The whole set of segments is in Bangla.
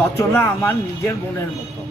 রচনা আমার নিজের মনের মতো।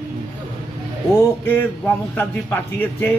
ওকে মমতাদি পাঠিয়েছে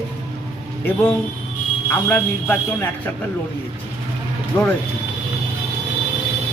এবং আমরা নির্বাচন একসাথে লড়িয়েছি, লড়েছি।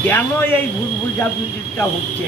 কেন এই ভুল বুঝাবুঝিটা হচ্ছে?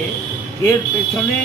এর পেছনে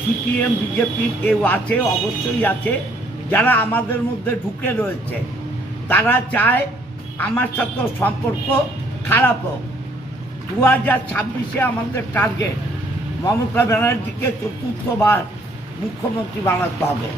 সিপিএম বিজেপি কেউ আছে, অবশ্যই আছে। যারা আমাদের মধ্যে ঢুকে রয়েছে, তারা চায় আমার সাথে সম্পর্ক খারাপ হোক। দু হাজার ছাব্বিশে আমাদের টার্গেট মমতা ব্যানার্জিকে চতুর্থবার মুখ্যমন্ত্রী বানাতে হবে।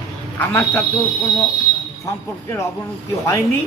আমার সাথেও কোনো সম্পর্কের অবনতি হয়নি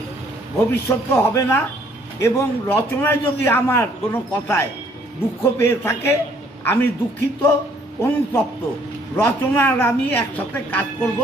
ভবিষ্যতেও হবে না, এবং রচনায় যদি আমার কোনো কথায় দুঃখ পেয়ে থাকে, আমি দুঃখিত, অনুতপ্ত। রচনা আর আমি একসাথে কাজ করব,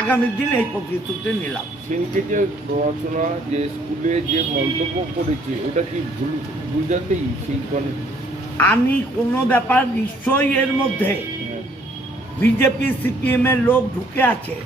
আগামী দিন এই প্রতিশ্রুতি নিলাম। সেদিনকে যে রচনা, যে স্কুলে যে মন্তব্য করেছে ওটা কি ভুল ভুল জানতেই সেই আমি কোনো ব্যাপার নিশ্চয়ই এর মধ্যে বিজেপি সিপিএমের লোক ঢুকে আছে,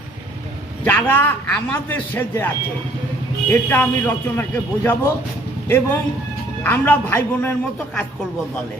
যারা আমাদের সেজে আছে, এটা আমি রচনাকে বোঝাবো এবং আমরা ভাই বোনের মতো কাজ করব দলে।